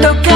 tanto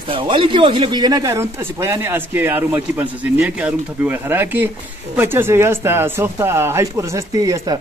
esta. Waliki wakilo kuidena karun tasi payani aske aruma ki panso sinia ki arum tapi wakhara ki pacha se hasta softa high processti hasta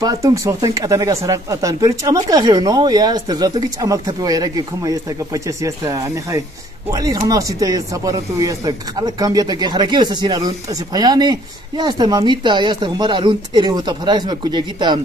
patung softan katana ka sarak atan pero chamak ahe no? Ya hasta rato ki chamak tapi wayra ki khuma hasta ka pacha se hasta ani khay wali khama sita saparo tu hasta khala cambia ta ke haraki se sin arun tasi payani ya hasta mamita ya hasta humar arun ere hota farais me kujekita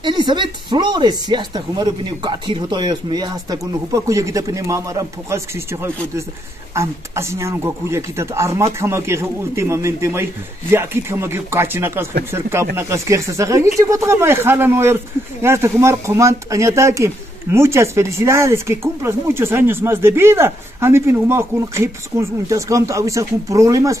Elizabeth Flores, ya está, como opinión, gatir hoto ellos me ya está con hupa cuya kita pini mamaran pocas que se choca con des am asinyan ko cuya kita armat khama ke últimamente mai ya kit khama ke kachina kas ser kapna kas ke se sa gi chico tra mai khala no ya está kumar command anyata ki Muchas felicidades, que cumplas muchos años más de vida. Hani pin huma kun khips kun untas kam avisa kun problemas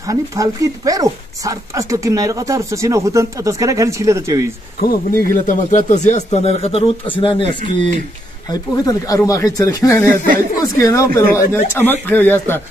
hani palkit pero sartas que kim nair qatar so sino hutan tatas kara kali chile chevis. Como buni gila ta maltrato si hasta nair qatarut asinani aski hay poquita que aroma que chere que nani hasta hay pues que no pero ya chamak creo ya está.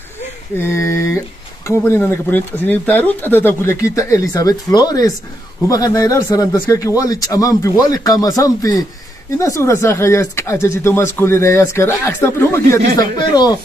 Eh como buni nana que poner asini tarut ata ta kulekita Elizabeth Flores. Huma kan nairar sarantas que wali chamampi wali qamasampi. Inasura sa kaya kachachito masculina ya skara aksta pero makiatista pero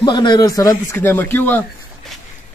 makanayra sarantas kanya makiwa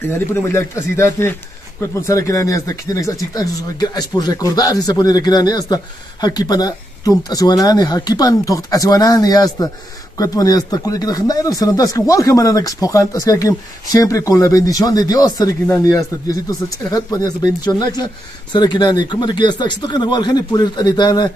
inali puno malyak asidate kwat ponsara kinani hasta kitinex achik aksus gracias por recordar se pone kinani hasta hakipana tumt aswanani hakipan tokt aswanani hasta kwat pone hasta kule kina khnayra sarantas que walka manana expocant hasta que siempre con la bendición de Dios sara kinani hasta Diosito sa chahat pone hasta bendición naksa sara kinani como que hasta que tocan walka ni por tanitana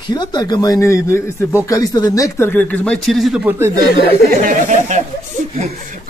Girata kama este vocalista de Néctar, creo que es más chirisito por dentro.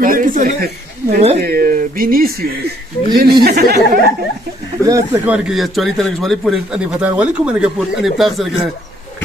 Este, Vinicius. Vinicius. Ya está como que ya cholita que vale por ani fatar, vale como que por que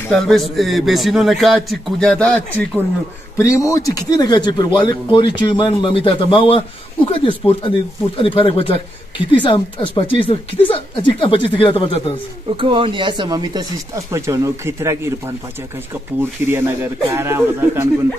tal vez eh, vecino na cachi, cuñadachi con Примут китинага чипер валик кори чуйман мамита тамауа укади спорт ани спорт ани пара квачак китис ам аспачис китис ажик ам пачис тигра тамата тас уко ни аса мамита сис аспачоно китрак ирпан пачак аш капур кирия нагар кара мазакан гун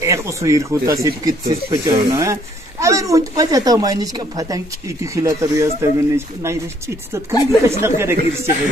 эх усуир хута сит кит сис пачоно Авер und пачата майнишка патанч итихилатор ястагуниш найриш читстат кэнгэ кэснахэрэ гирсэвэ.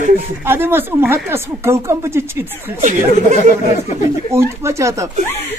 Además um hat das kaukam bitte читстат. Und пачата.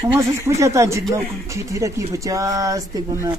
Хамасс пачата читнау китира ки бачас тэгуна.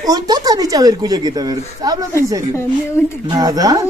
un tata ni a ver, cuya quita, a ver, háblame en serio. ¿Nada?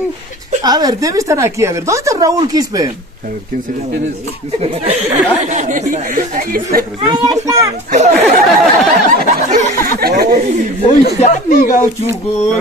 A ver, debe estar aquí, a ver, ¿dónde está Raúl Quispe? A ver, ¿quién se ¿Quién es? Uy, ya ni gao chugo.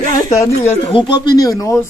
Ya está, ni ya está. Jupa pinio, no,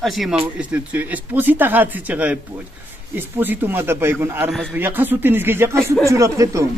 así, este, esposita hat si chaga, pues. esposito mata pa con armas ya kasu tienes que ya kasu churat keto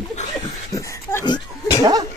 यार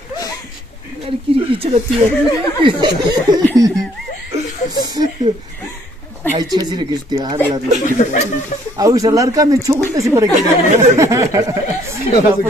끼리끼리 쳐가지고 Ay, chesire que esté harla de A us hablar que me choco de ese para que no.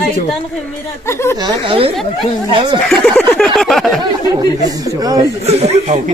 Ay, tan. A ver. Ay,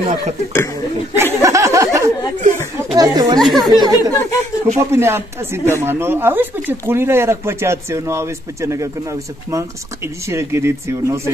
გუპაპინე ამტასიდამანო ავეს პეჩე გულირა ярак пачацეონო ავეს პეჩე ნაგაკნა ავეს მანყს ყილი შერეგერეცეონო სე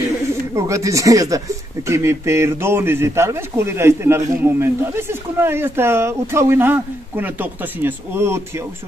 უგათი შეესტა კიმი пердони зе талвес გულირა ისტენ ალგუნ момент ავეს ეს куна ესტა утлауина куна тоқтасинес უთი ავეს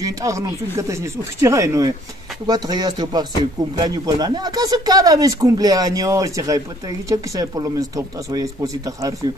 ჯინ ტაღნუნ წინ გატასინეს უთჩეღაინოე jint agnum sun kata sinyas o tchai no o que te hasta par se cumpleaños por la acaso cada vez cumpleaños tchai pata yo que sé por lo menos tokta soy esposita harfio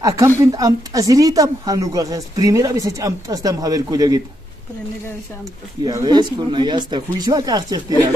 acamping am asiritam hanuga primera vez am tastam haber kuyagit primera vez santo. ya ves con ya está juicio acá tira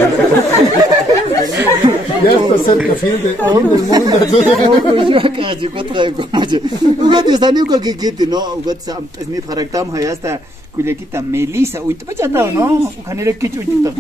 Ya está cerca, fin de fin del mundo. juicio acá yo contra como yo ugat está ni ko que kit no ugat es ni karaktam ha ya está kuyagita melisa uy te pachata no ukanere kichu uita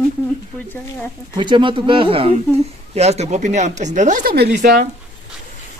Pucha. pucha ma tu caja ya está popine ¿dónde está melisa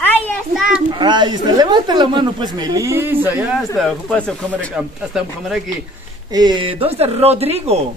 Ahí está. Ahí está, levanta la mano pues Melissa, ya está, pasa cámara, hasta cámara aquí. Eh, ¿Dónde está Rodrigo?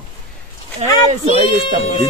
Eso, ahí está. Pues,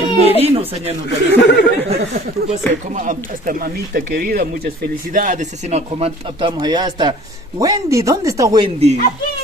el merino, señor. Tú pues, como hasta mamita querida, muchas felicidades. Ese no como estamos allá hasta. Wendy, ¿dónde está Wendy? Aquí.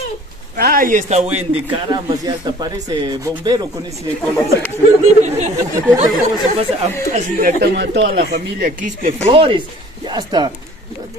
Ahí está Wendy, caramba, ya hasta parece bombero con ese color. ¿Cómo se pasa? Así estamos a toda la familia Quispe Flores. Ya está.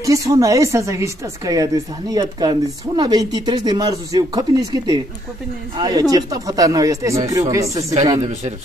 ¿Qué zona es esa que estás callado? Haniyat Candes. Zona 23 de marzo. ¿sí? ¿Qué opinas que te? Copines. Ah, ya, chiquita fatana, ya está. Eso No es creo que es ese can-.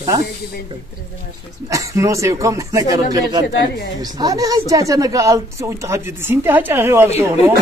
¿Ah? Desde 23 de marzo. No sé, ¿cómo Zona caro que mercedaria. es. Ah, ne hay chacha na ka al un ta hajit sinte hacha he alto, no.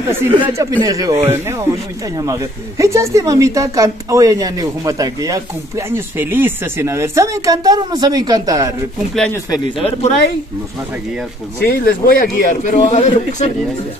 No sinte hacha pine he o, ne o un taña más. He chaste mamita canta oye ya ne humata que ya cumpleaños feliz así a ver, ¿saben cantar o no saben cantar? Cumpleaños feliz. A ver por ahí. Nos vas a guiar, pues. Sí, les voy a guiar, pero a ver,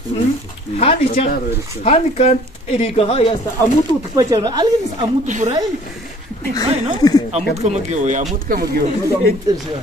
¿Mm? Hani cha, Hani can, Erika, ya está. Amutu, tu pacha, ¿no? ¿alguien es Amutu por ahí? No. Amut como Amut como.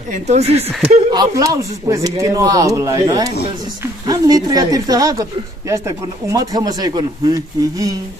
Entonces, aplausos, pues, el que no habla, ¿no? Entonces, Han letra ya te está, ya está, con Umat jamás hay con.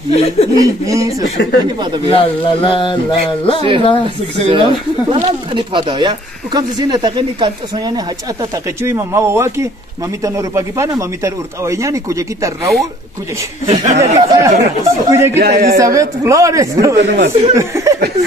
¿Qué pasa, La, la, la, la, la, la. ¿Sí que se ve, no? Lalan ni pata ya. Ukam se sina takeni kanto soñane hachata takechui mama wawaki, mamita no rupakipana, mamita urtawañani, kuyekita Raúl, kuyekita Elizabeth Flores.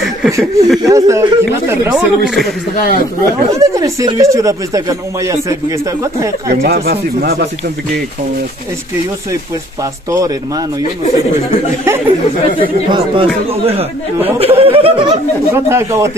Que. Que más básico, más pique como es. Que yo soy pues pastor, hermano, yo no soy pues.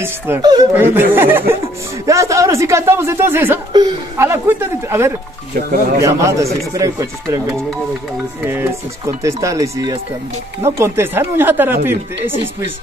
Estar. Ya está, ahora sí cantamos entonces. ¿ah? A la cuenta de. A ver, llamadas, espera un coche, espera un coche. Eh, sus contestales y ya está. No contestan, no ya. Ese es pues.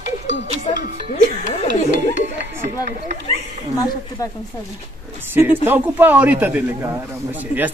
Sí, está ocupado ahorita, dile, está.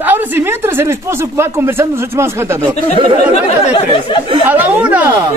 Ahora sí, mientras el esposo va conversando, nosotros vamos cantando. A la una,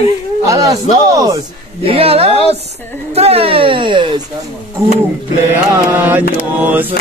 a las dos y a las tres. Cumpleaños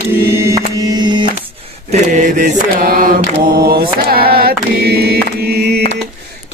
feliz, te deseamos a ti.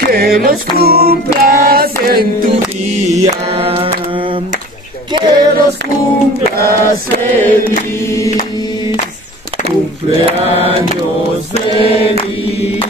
Que los cumplas en tu día. Que los cumplas feliz, cumpleaños feliz,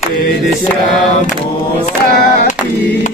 te deseamos a ti,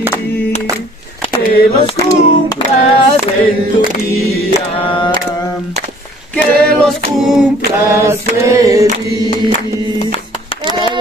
que los cumplas en tu día, que los cumplas feliz.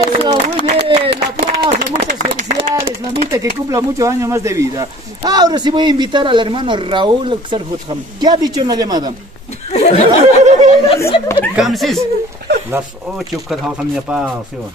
Eso, muy bien, aplauso, muchas felicidades, mamita, que cumpla muchos años más de vida. Ahora sí voy a invitar al hermano Raúl Xerhutham. ¿Qué ha dicho en la llamada? Kamsis. Las 8 que vamos a mi papá, sí. va.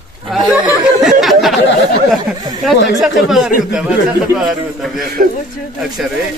Akshar Bhagaruta, Akshar Bhagaruta, Akshar, eh.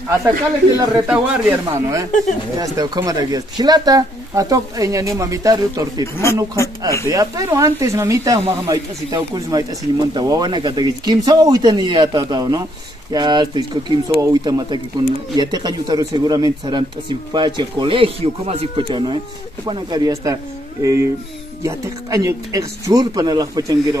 Atacale de la retaguardia, hermano, eh. Ya está, ¿cómo era que es? Chilata, atok eñani mamita ru tortit, manu khatate. Ya, pero antes mamita, maha maita si tau kurs maita si monta kata que kim so ahorita ni ya tata, ¿no? Ya estoy con kim so ahorita mata que con ya te cayutaron seguramente serán sin pacha colegio, ¿cómo así pacha, no? Eh, bueno, acá ya está eh ya te año exchur para la pachanguera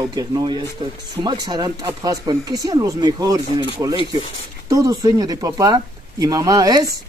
o que no, ya está. Tapas para que sean los mejores en el colegio. Todo sueño de papá y mamá es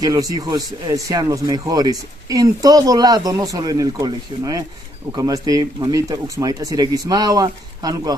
que los hijos eh, sean los mejores en todo lado, no solo en el colegio, ¿no? Eh? Ukamaste mamita uxmaita siragismawa, hanuka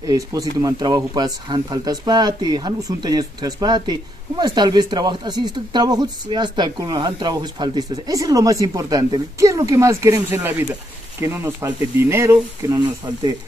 esposito man trabajo pas han faltas pati, han usuntañas pati, es tal vez trabajo así, esto- trabajo hasta con han trabajos faltistas. Eso es lo más importante. ¿Qué es lo que más queremos en la vida? Que no nos falte dinero, que no nos falte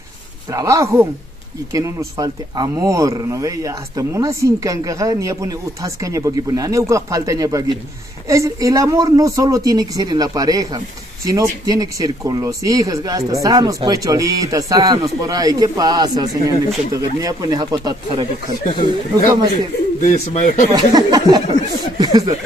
trabajo y que no nos falte amor, ¿no ve? Ya hasta mona sin cancaja ni ya pone utas caña pa' aquí pone, falta aquí. Es, el amor no solo tiene que ser en la pareja, sino tiene que ser con los hijos, hasta sanos pues cholitas, sanos por ahí, ¿qué pasa, señor Nixon? Ni pone japotat. Nunca más que...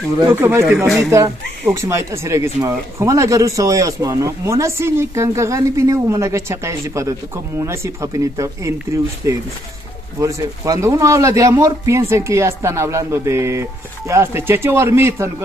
Nunca más que mamita, uxmaita siregisma. Humana garu soyas mano. Monasi kankagani pine humana. Como entre ustedes. Cuando uno habla de amor, piensan que ya están hablando de, ya hasta checho warmitan,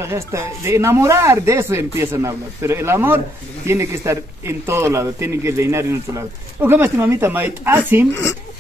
de enamorar, de eso empiezan a hablar. Pero el amor tiene que estar en todo lado, tiene que reinar en otro lado. O como este mamita mait asim,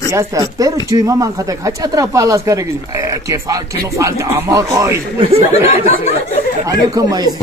ya está. Pero chuy mamá hacha atrapa las caras eh, que, que no falta amor hoy. Ano como es,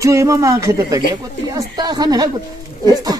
chuy mamá kata ya está, ya está.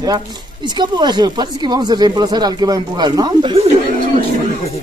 Ya. Es que pues, parece que vamos a reemplazar al que va a empujar, ¿no?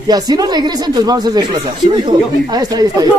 Ya, si no regresa, entonces vamos a desplazar. Ahí está, ahí está. Ahí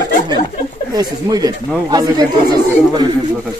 está. Eso es, muy bien. No vale reemplazar, no vale reemplazar.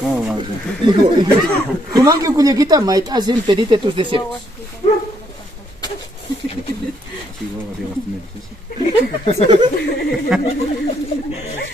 ¿Cómo a Mait, hacen pedite tus deseos. Sí, vamos a tener, sí.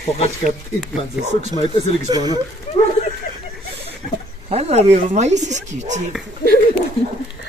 Pokaczka, suksmaj, to jest rygsmano. Alla rüber mal ist es kitzi.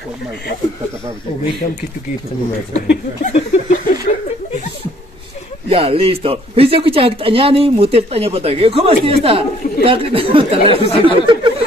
Oh mein Gott, ich habe da baut. Und ich habe kitzi kitzi. Ya, listo. Dice que chak tañani, muter taña pataque. ¿Cómo es que está?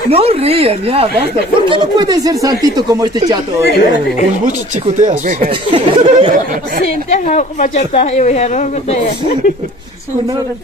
No rían, ya, basta. ¿Por qué no puede ser santito como este chato? Mucho chicoteas. Siente a machata y voy a romper.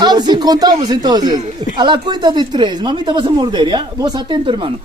Ah, sí, contamos entonces. A la cuenta de tres. Mamita, vas a morder, ¿ya? Vos atento, hermano.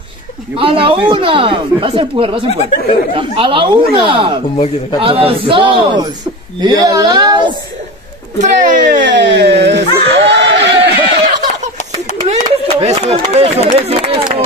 A la una. Vas a empujar, vas a empujar. A la una. A las dos. Y a las tres. ¡Listo! Beso, beso, beso, beso.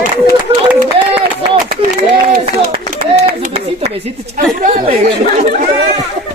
Beso, beso, beso, besito, besito, chaurale.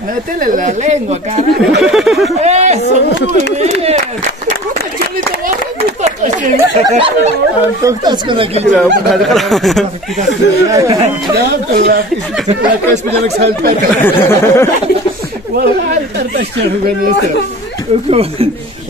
Métele la lengua, carajo. Eso, muy bien.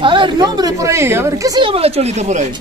A ver, nombre por ahí. A ver, ¿qué se llama la cholita por ahí?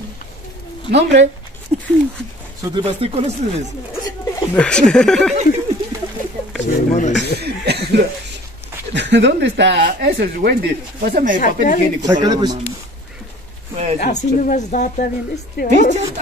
Nombre. Su tripaste con ustedes. ¿Dónde está? Eso es Wendy. Pásame papel higiénico. para Sácale, la pues. mamá. Pues, Así nomás da también este. Pichas.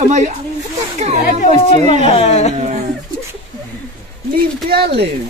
Limpiarle.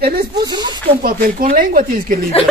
El esposo no es con papel, con lengua tienes que limpiar.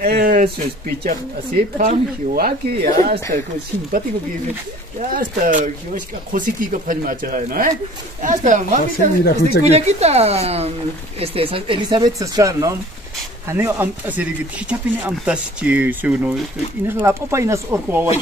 Eso es picha, así, pam, hiwaki, ya hasta, con simpático que dice, ya hiwashika, josiki que palmacha, ¿no? eh? Ya hasta, mamita, mira, este, cuñaquita, este, Elizabeth Sastral, ¿no? Haneo am asiri que hichapini am inas la papa inas orko wawa.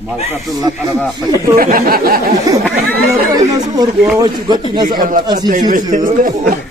Maltrato la parada. Inas orko wawa, got inas am así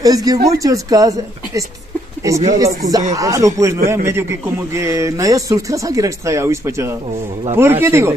Es que muchos casos, ეს ეს რო pues no ya medio que como que nadie surtra sagira extraía uis pacha ¿Por qué digo?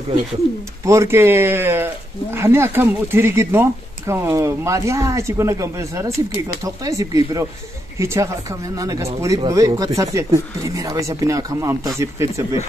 Porque hane akam utirigit no María chico na compensar así que tocta así que pero hicha akam na na gas puri pove WhatsApp se primera vez apne akam amta se petse be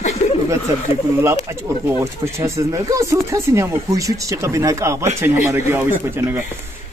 WhatsApp se kun lap ach or ko och pacha se na surtra se nyamo kuishu chica binak abar chanya mara ge uis pacha na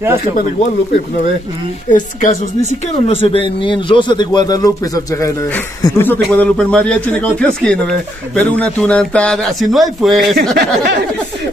ya Es que para Guadalupe, ¿no ve? Es casos, ni siquiera no se ve ni en Rosa de Guadalupe, ¿sabes? ¿no ve? Rosa de Guadalupe, el mariachi, ni ¿no ve? Pero una tunantada, así no hay, pues.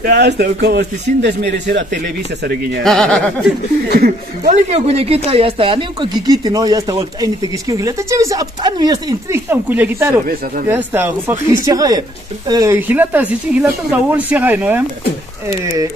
Ya está, como este, sin desmerecer a Televisa Saraguiña. Wala que kuñaquita ya está, ani un kikiti no, ya está, waqt aini te kiskio gilata, chavis aptan ya está, intrigta un también. Ya está, pa kischaga. Eh, gilata, si gilata la bol chaga, no, eh,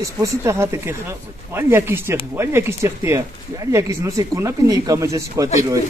esposita jate que wala kischag, wala kischag tia. Wala kis no sé, kuna pini kama ya si cuatero.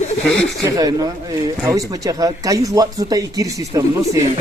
Chaga, no, eh, awis pachaga, kayus wat suta ikir system, no sé.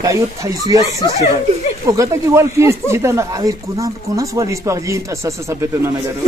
Kayut taisuya system. O gata que igual pies, a ver, kuna, kunas wal ispa jinta sasa sabetona na garo.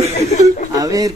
A ver,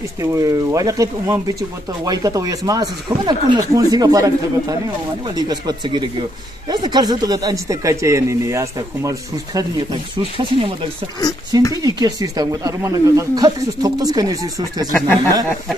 чисти варякет умам бичи вот вайката уясмас кумана кунас кунсига парак теготани омани валигас патсегирегио ეს კარზატოგეთ ანჩიტე კაჭაიანინი ასთა ხუმარ სუსთადნია და სუსთასინი მოდაგსა სინტი იკერსის და მოთ არმანა კაკსუს თოქტასკან ეს სუსთასის ნანა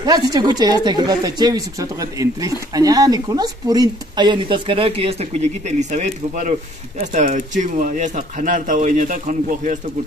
ნაცი ჩეკუჭე ეს ტაკიბატა ჩევის სუსთოგეთ ენტრი აняни კუნას პურინ აიანი დასკარაკი ეს ტაკუჯე გიტელი სავეთ გუბარო ასთა ჩიმვა ასთა ხანარტა ვაინა და ხანგოხი ასთა კუ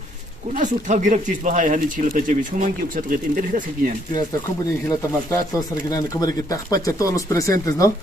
que este kuyegita Elizabeth kuparo ya que todos los presentes, ¿no?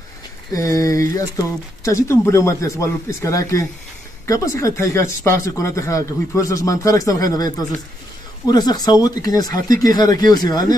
Eh, ya Chachito un breu Matías, Guadalupe, Escaraque. Capaz que Taiga espacio con Ataja, que fui fuerzas mantaras están en entonces. Una sa saúde y que es hati que jara que usi, ¿vale?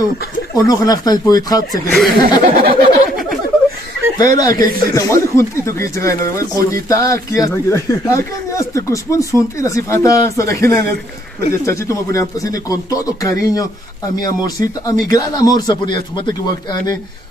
O no que nachta el poetrat se que. Pero que quita igual juntito que se gana, coñita, que acá ya está cuspun sunt y la cifata, para que nada. Pues chachito me ponía así con todo cariño a mi amorcito, a mi gran amor, se ponía, tomate que guactane.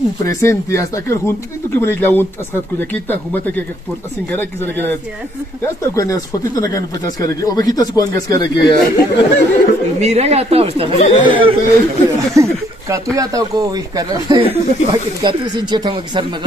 Un presente hasta que junto tú que la un ashat kuyakita humata que por sin cara que se le queda ya está con las fotitos na kan pachas cara que ovejitas cuangas cara que ya Mira ya todo esto. Katu ya ko wih karena katu sin ceta mau kisar nak.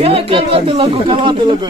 Ya cálmate loco, cálmate loco.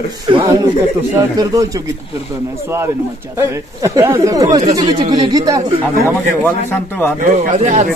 Perdón choquito, perdón, es suave no machato. Eh. ¿Cómo estás chico chico chiquita? Amo que igual santo, amo Hula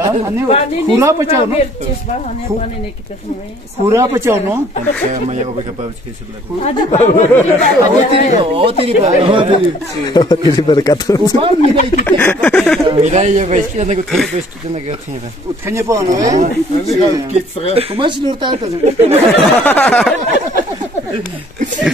खुरा पचाउनु खुरा पचाउनु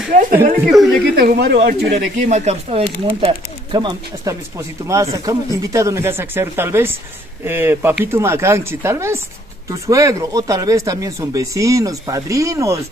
Kaya tagal na kayo kuya kita humaro at yun na kima kapsa wes munta. Kam hasta mi esposito más, kam invitado a saxer tal vez eh, papito macanchi, tal vez tu suegro, o tal vez también son vecinos, padrinos,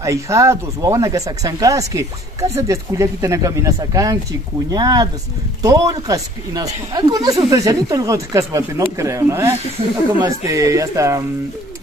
ahijados, wawana gasaxancaski, casa de cuyaquita na camina sacanchi, cuñados, tolcas, inas, con eso te salí tolcas caspate, no creo, ¿no? Eh? Como este, hasta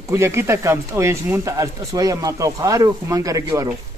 cuyaquita kam, oyen munta, hasta suaya macaujaru, humangaregiwaro.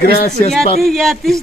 Gracias pap Yati, yati,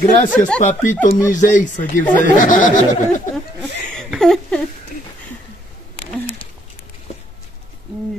gracias papito mi seis aquí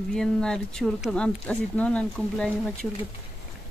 bien archurkam am asit no nan cumpleaños achurkat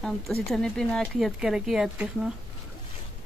am asit hanepina kiyat karakiat no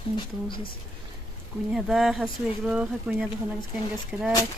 entonces cuñada suegro cuñado hanagas kangas karak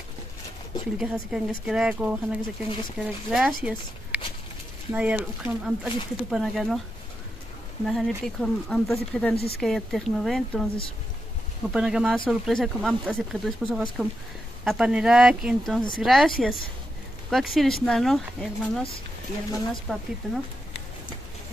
shulga has kangas karak o hanagas kangas karak gracias tu panagano na hanipi kom am asit pedan siskayat no entonces o panagama sorpresa com am asit tu esposo apanerak entonces gracias Cuaxiris ¿no? hermanos y hermanas papito, ¿no?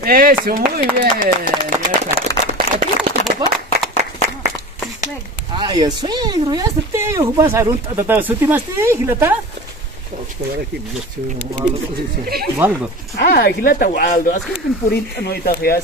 Eso, muy bien. Ya está. ¿Aquí está tu papá? Ah, ya suegro, ya está a un tío, hilata. Waldo. Ah, hilata Waldo. Así que purit no está ya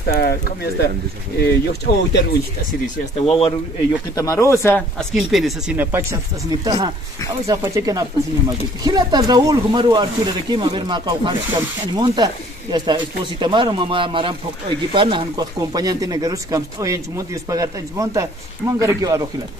como ya está. Eh, yo oh, ya no está siris, ya está. Wawar yo que tamarosa, así que pedes así na pacha, así ni taja. A veces pacha que na así ni magita. Hilata Raúl, Humaru Arturo de Kima, ver ma cau kan kan monta. Ya está, esposita maro, mamá maram pok equipana, han ko acompañante na garus kam. Oye, en monta y espagat en monta. Mangare que aro hilata.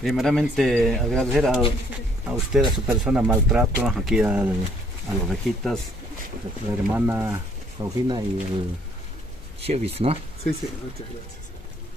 Primeramente agradecer a, a usted, a su persona maltrato, aquí al, a los rejitas, la hermana Faujina y el Chevis, ¿no? sí sí muchas gracias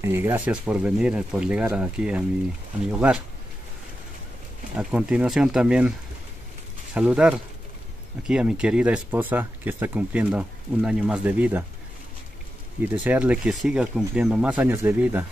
Y gracias por venir, por llegar aquí a mi, a mi hogar. A continuación también saludar aquí a mi querida esposa que está cumpliendo un año más de vida y desearle que siga cumpliendo más años de vida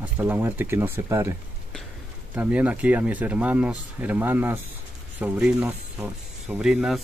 hasta la muerte que nos separe. También aquí a mis hermanos, hermanas, sobrinos, so- sobrinas,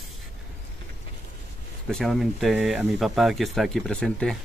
especialmente a mi papá que está aquí presente,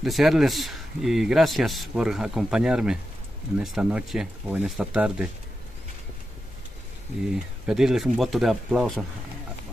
desearles y gracias por acompañarme en esta noche o en esta tarde y pedirles un voto de aplauso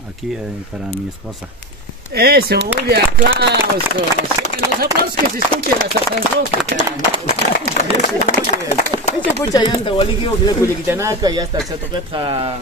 aquí eh, para mi esposa. Eso, muy bien, aplausos. Los aplausos que se escuchen hasta San escucha ya hasta Gualiquio, quizá Cuyaquitanaca, ya hasta Xatoquetja,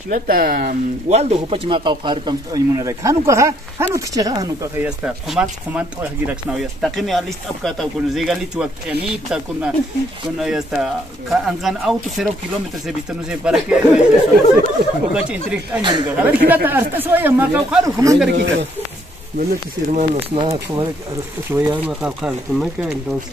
Gilata, Waldo, Jupachimaca, Ojarcam, Imunarek. Hanukaja, Hanukichaja, Hanukaja, ya hasta Jomán, Jomán, Ojagiraxnao, ya hasta Kenia, lista, Apcata, con Zegalichu, Actianita, con ya hasta Angan, auto cero kilómetros, he visto, no sé para qué, Ocacha, entre años, a ver, Gilata, hasta Soya, Maca, Ojaru, Jomán, Garequija. Bueno, mis hermanos, nada, como ahora estoy allá, Maca, Ojaru, Tumaca, entonces.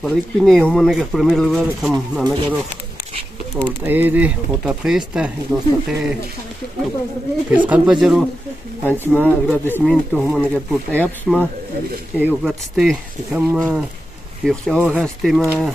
Para que pine, como en primer lugar, como nanagaro, o taede, o presta, entonces, que pescan pajaro, antes más agradecimiento, como en por tayapsma, y o gatste, como yo gaste ma,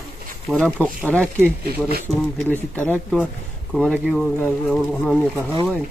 waran pok taraki, y por eso felicitaraktua, como era que yo Raúl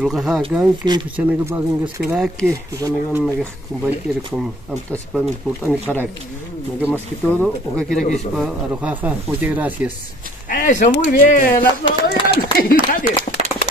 Guzmán y Cajawa, entonces, pues, como ainda igual am tasirake entonces con tulgaha ganke pichana ga bagan gaskarake pichana ga naga kumbaikir com am tasipan purtani karak naga más que todo o que quiera que ispa arojaja muchas gracias Eso, muy bien. La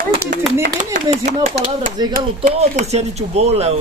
Nadie. Ni, ni, ni mencionado palabras, regalo, todos se han hecho bola.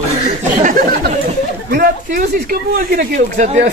Mira, tío, si es que muy quiere que oxatea.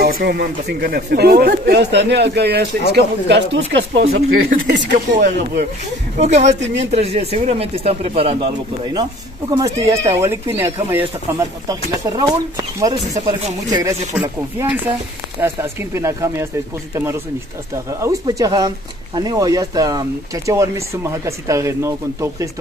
Auto manta sin ganas. Oh, ya está, ne, acá ya está. Escapo, castuscas pausa, porque escapó algo, pues. Poco más, te- mientras seguramente están preparando algo por ahí, ¿no? Poco más, te ya está, Walik Pine, acá ya está, Kamar, ya está Raúl. Maros, esa pareja, muchas gracias por la confianza. Ya está, Askin ya está, esposita Maros, hasta. Awis Pachaja, Aneo, ya está, Chachawar, mis sumas acá citaje, ¿no? Con toques,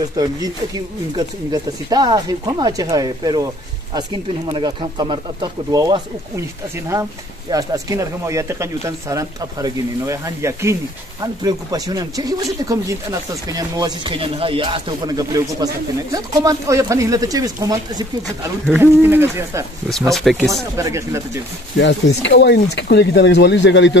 aquí, un gatacitaje, ¿cómo achaje? Pero, askin pin humana ga kam kamar tapta ko duawas uk unist asin ham ya hasta askin ar kamo ya te kanyutan saran tap haragini no han yakini han preocupación am che hiwas te kom jint anak tas kanyan no wasis kanyan ha ya hasta upana ga preocupación tene na komant oya pani hilata chevis komant asip kyuk sat alun tina ga si hasta Es más pequis. para ga hilata chevis Ya está, es que guay, es que cuya quitan que wali regalito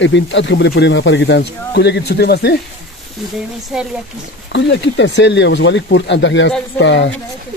eventat como le ponen para quitan. Cuya quita su tema este? De mi Celia aquí. Cuya quita Celia, pues wali por andar ya está.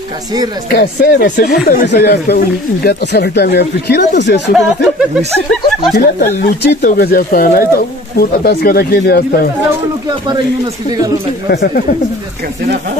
kasira Casera, segunda vez ya está un gato salactan ya. Quírate se su tema este. Quírate Luchito que ya está. Ahí está por atasco de aquí ya está. Raúl lo que para y unos que regalo na kasira ha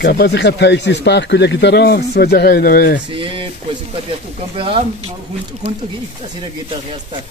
Capaz de jata exis pach cuya quitaron, se vaya a ir. Sí, pues si patia tu campeón, junto junto que haciendo que está ya está.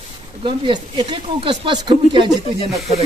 Gambia, es que con caspas como que antes tenía na para. A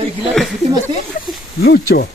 ver, ¿qué si te maste? Lucho.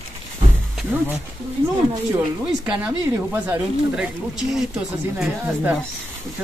Lucho, Luis Canaviri, o pasaron trae luchitos así na está.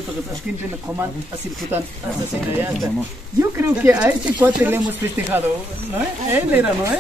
Yo creo que a este cuate le hemos festejado, ¿no? eh? Él era, ¿no? eh?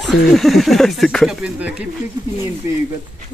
Este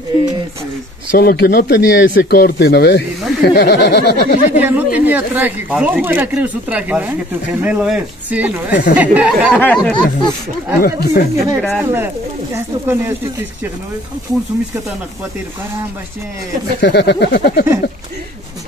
es. Solo que no tenía ese corte, ¿no ves? No tenía, no tenía traje. Rojo era creo su traje, ¿no? Parece que tu gemelo es. Sí, ¿no? Ya esto con este que es que no con su miscata na cuatero, caramba, che.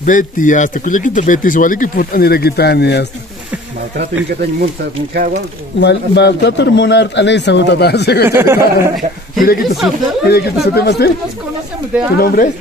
Betty, ya está. Cuya quita Betty, se vale que por anira ya está. Maltrato y que tengo multa con cagua. Mal, maltrato su, su tema de ¿Tu nombre?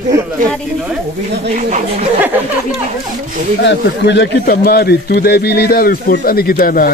Hasta quita Mari, tu debilidad es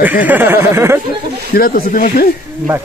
su tema? Max.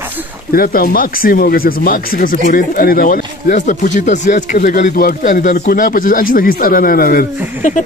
Pirata máximo que seas máximo se puede anita wala. Ya está puchita si es que regalito acta anita kuna pues antes de estar a ver.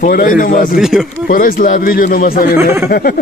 Por ahí nomás. Por ahí es ladrillo nomás a ver.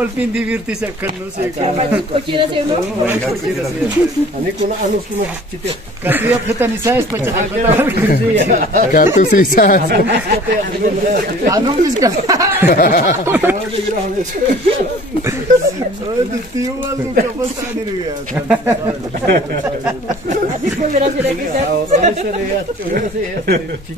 Al fin divertirse acá, no sé. Ani kuna anus kuna chite. Casi ya puta ni sabes, pacha. Gato sí sabes. Ah, no, mis caras. Tío, algo que pasa ni Así que verás, será que sea.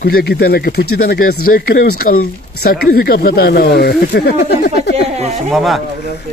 Cuya quitan la que puchita la que es recreos cal sacrifica patana. Por su mamá.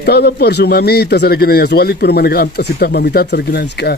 Todo por su mamita, será que no es walik pero maneja así ta mamita que no es que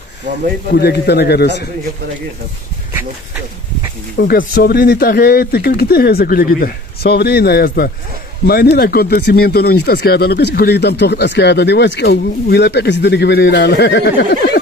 cuya quitan la que es. Porque sobrinita gente, ¿qué te ese cuya quita? Sobrina ya está. Mañana acontecimiento no necesitas que no que si cuya quitan todas que ni vas que huila peca si tiene que venir a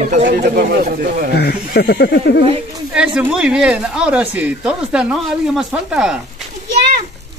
Eso, muy bien. Ahora sí, todo está, ¿no? ¿Alguien más falta? Ya.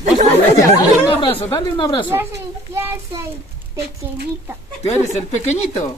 Dale un abrazo, dale un abrazo. Yo soy, yo soy pequeñito. Tú eres el pequeñito.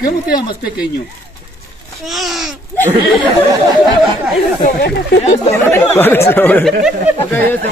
¿Cómo te llamas pequeño? Está.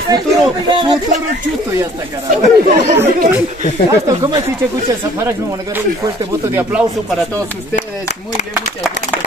Futuro, futuro chuto ya está, carajo. Esto, ¿cómo es dicho, escucha, Zafara, un fuerte voto de aplauso para todos ustedes. Muy bien, muchas gracias.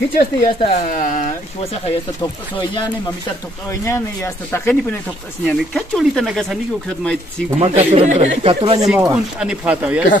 No. Hichaste ya hasta hiwasaja ya hasta tokta soñane, mamita tokta soñane, ya hasta tajeni pene tokta soñane. Cacholita na gasani ko khat mai cinco. Uma katura niya mawa. Cinco ani pata ya.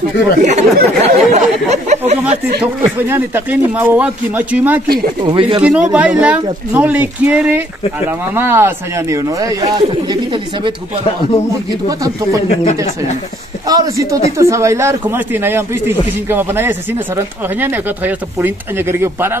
O como este tajeni machuimaki. El que no baila no le quiere a la mamá sañane no eh ya hasta Julieta Elizabeth kupara. Que tu patan tokta sañane. Ahora sí toditos a bailar como este nayan piste que sin cama panaya asesina sarant oñane acá trae hasta purint aña kerge para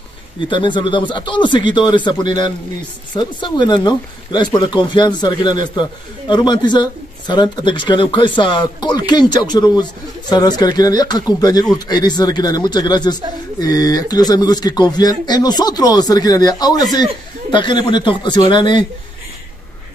Y también saludamos a todos los seguidores Saponinan y Sabuenan, ¿no? Gracias por la confianza, Sarakinan y hasta Arumantiza, Sarant Atekishkane, Ukaisa, Kolkencha, Uxorus, Saras Karakinan, ya cumpleaños Urt Airis Sarakinan. Muchas gracias eh, aquellos amigos que confían en nosotros, Sarakinan. Ahora sí, Takene pone Siwanane.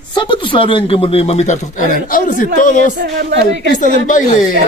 Zapatos largos en que mamita Ahora sí, todos a la pista del baile.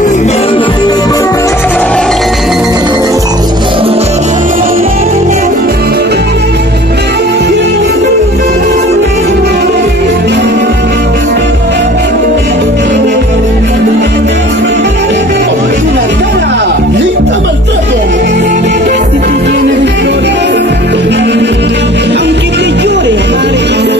Amen.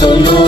solo